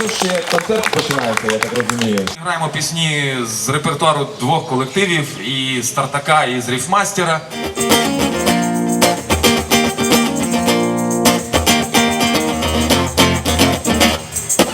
Зразу ще концерт починається, я так розумію. Граємо пісні з репертуару двох колективів і Стартака, і з Ріфмастера.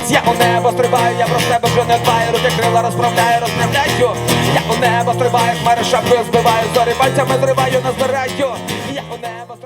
Я у небо стрибаю, я про себе вже не дбаю, руки крила розправляю, розмовляю. Я у небо стрибаю, хмари шапки збиваю, зорі пальцями зриваю, назбираю. Я у небо стрибаю.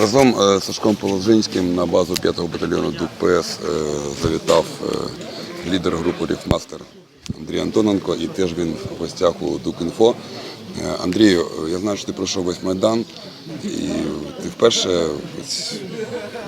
Разом е, з Сашком Положинським на базу 5-го батальйону ДУК-ПС е, завітав е, лідер групи Ріфмастер Андрій Антоненко, і теж він в гостях у ДУК-Інфо. Андрію, я знаю, що ти пройшов весь Майдан, і ти вперше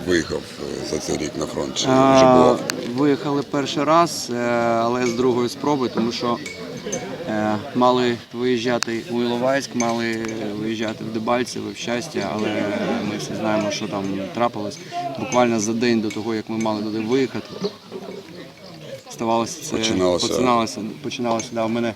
виїхав за цей рік на фронт. Чи вже бував? Виїхали перший раз, але з другої спроби, тому що мали виїжджати у Іловайськ, мали виїжджати в Дебальцеве, в щастя, але ми всі знаємо, що там трапилось. Буквально за день до того, як ми мали туди виїхати, ставалося це Починалося. починалося, починалося да, у мене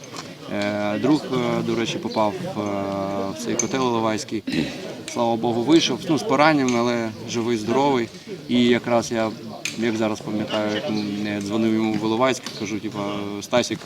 е, друг, е, до речі, попав е, в цей котел Іловайський. Слава Богу, вийшов ну, з пораненням, але живий, здоровий. І якраз я, як зараз пам'ятаю, дзвонив йому в Іловайськ, кажу, типу, Стасік,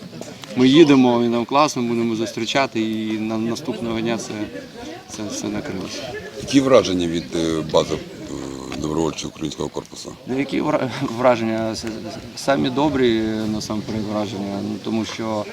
ми їдемо, і нам класно, будемо зустрічати, і на наступного дня це, це все накрилося. Які враження від е, бази е, добровольчого українського корпусу? Ну, Які вра- враження? Самі добрі насамперед враження, ну, тому що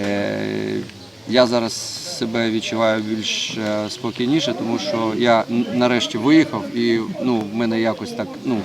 е, я зараз себе відчуваю більш е, спокійніше, тому що я нарешті виїхав і ну, в мене якось так, ну,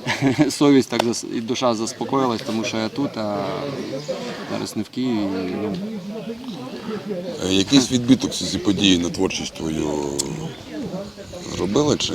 совість так і душа заспокоїлась, тому що я тут, а зараз не в Києві. Ну, Е, Якийсь відбиток ці події на творчість твою робили? Чи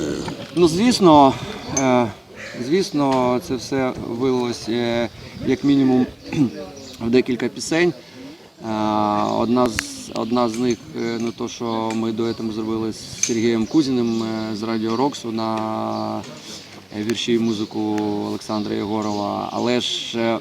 Ну, звісно, е, звісно, це все вилилось е, як мінімум в декілька пісень. Одна з, одна з них, ну, то, що ми дуетом зробили з Сергієм Кузіним з Радіо Роксу на вірші і музику Олександра Єгорова. Але ж е,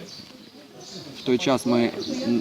в той час ми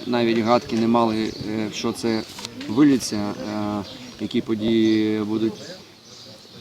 навіть гадки не мали, е, що це виліться, е, які події будуть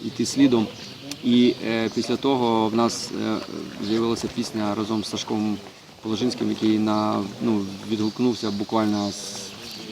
йти слідом. І після того в нас з'явилася пісня разом з Сашком Положинським, який на, ну, відгукнувся буквально,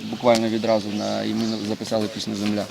буквально відразу на, і ми записали пісню Земля,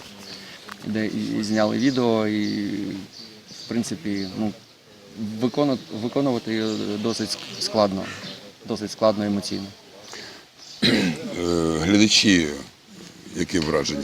де і, і зняли відео, і в принципі ну, виконувати, її досить складно, досить складно емоційно. е, глядачі? Які враження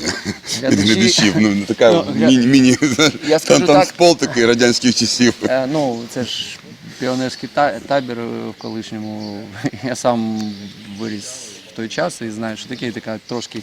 від Глядачі- глядачів? Ну, така Ну, гля- міні, міні там спол такий радянських часів. Е, ну, це ж піонерський табір в колишньому. Я сам виріс в той час і знаю, що таке така трошки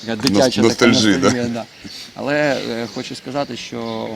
така дитяча така ностальжі, да? ностальгія, да. Але е, хочу сказати, що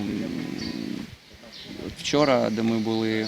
вчора, де ми були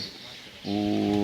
у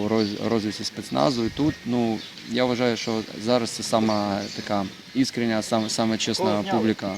роз- розвідці спецназу, і тут, ну, я вважаю, що зараз це сама така іскрення, саме, саме чесна публіка.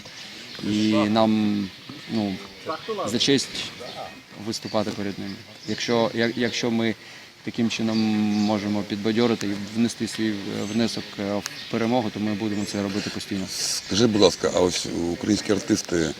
І нам ну, за честь виступати перед ними. Якщо, як- якщо ми таким чином можемо підбадьорити і внести свій е, внесок е, в перемогу, то ми будемо це робити постійно. Скажи, будь ласка, а ось українські артисти,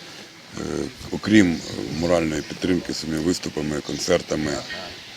окрім е, моральної підтримки своїми виступами, концертами,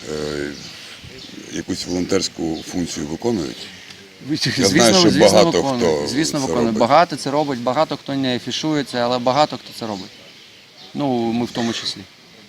е, якусь волонтерську функцію виконують? Звісно, знаю, що звісно, багато виконують. хто звісно, це виконують. робить. Багато це робить, багато хто не афішується, але багато хто це робить. Ну, ми в тому числі.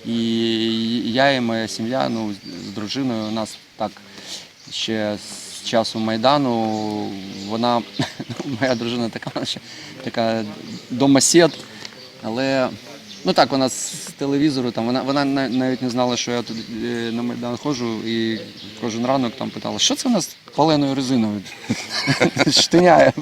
І я і моя сім'я, ну, з дружиною, у нас так ще з часу Майдану, вона, ну, моя дружина така, вона ще така домосед, але ну так, вона з телевізору, там, вона, вона навіть не знала, що я тут е, на Майдан ходжу, і кожен ранок там питала, що це у нас паленою резиною штиняє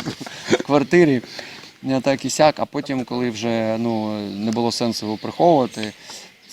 в квартирі. Я так і сяк, а потім, коли вже ну, не було сенсу приховувати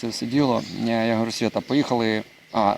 це все діло, я, я говорю, Свята, поїхали. А,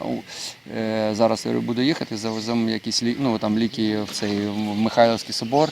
е, зараз я буду їхати, завеземо якісь ну, там, ліки в цей в Михайлівський собор.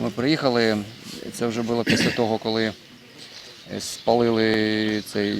Ми приїхали, це вже було після того, коли спалили цей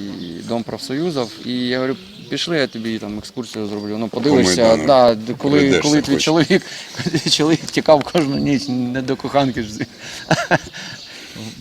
дом профсоюзів. І я говорю, пішли, я тобі там екскурсію зроблю. Ну, подивишся, да, коли, коли твій чоловік, коли твій чоловік тікав кожну ніч не до коханки ж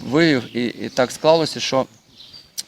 вивів. І, і так склалося, що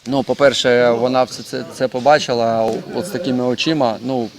Ну, по-перше, вона все це, це побачила от з такими очима. Ну,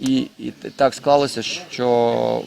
і, і так склалося, що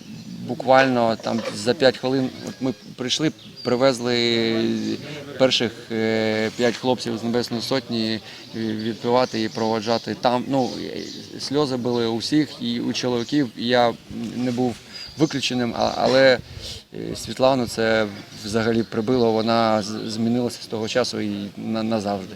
буквально там за 5 хвилин от ми прийшли, привезли перших 5 хлопців з Небесної Сотні відпівати і проводжати там. Ну, сльози були у всіх, і у чоловіків. Я не був виключеним, але е, Світлану це взагалі прибило, вона змінилася з того часу і назавжди.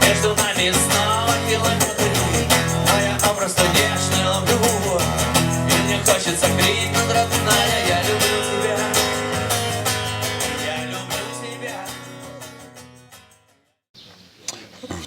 Между нами снова километры Но я попросту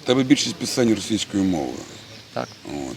тебе більшість пісень російською мовою. Так. От.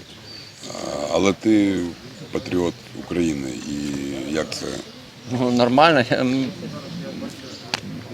Але ти патріот України. І як це? Ну, нормально. Я,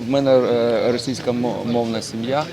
В мене е, російська мовна сім'я.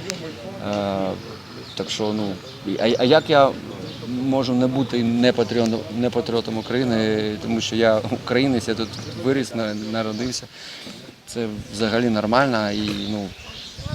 Е, Так що, ну, а, а як я можу не бути не патріотом, не патріотом України, тому що я українець, я тут виріс, народився. Це взагалі нормально і ну,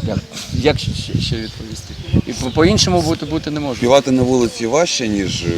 як, як ще, ще- відповісти? І по- по-іншому бути, бути не можу. Співати на вулиці важче, ніж е,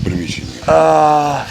в приміщенні. А,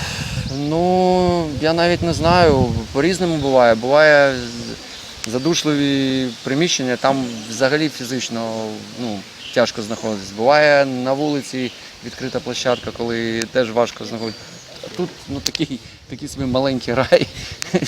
ну, я навіть не знаю. По-різному буває. Буває задушливі приміщення, там взагалі фізично ну, тяжко знаходитись. Буває на вулиці відкрита площадка, коли теж важко знаходитися. А тут ну, такий, такий собі маленький рай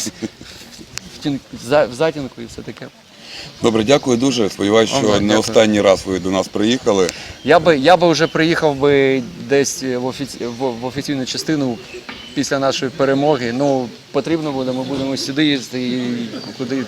в затінку і все таке. Добре, дякую дуже. Сподіваюся, що не останній раз ви до нас приїхали. Я би, я би вже приїхав би десь в, офіці, в, офіційну частину після нашої перемоги. Ну, потрібно буде, ми будемо сюди їздити і куди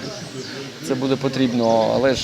це буде потрібно. Але ж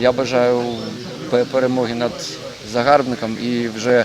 я бажаю перемоги над загарбником і вже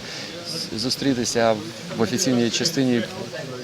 зустрітися в офіційній частині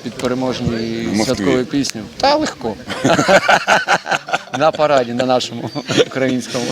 під переможні В святкові пісню. Та легко. На параді, на нашому українському.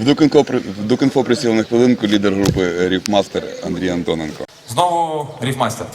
В Дукінфо, в Дукінфо присів на хвилинку лідер групи Ріфмастер Андрій Антоненко. Знову ріфмастер.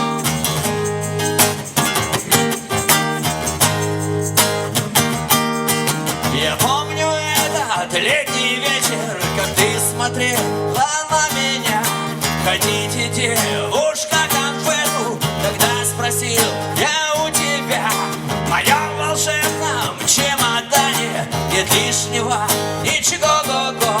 Ничего го-го.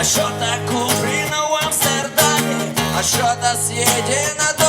А що так у куплено в Амстердамі, а что-то съедено до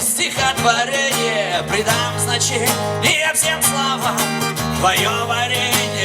стихотворение, придам значение всем словам. Твое варенье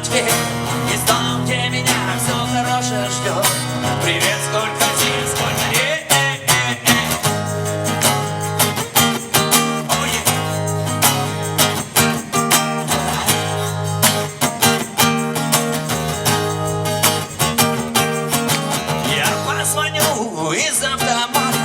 очки Есть дом, где меня все хорошее ждет Привет, сколько сил, сколько лет. Я позвоню из автомата.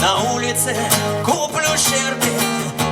На улице куплю щербет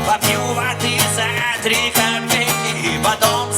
Попью воды за три копейки. И потом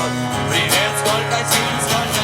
Free hands, gold, I see,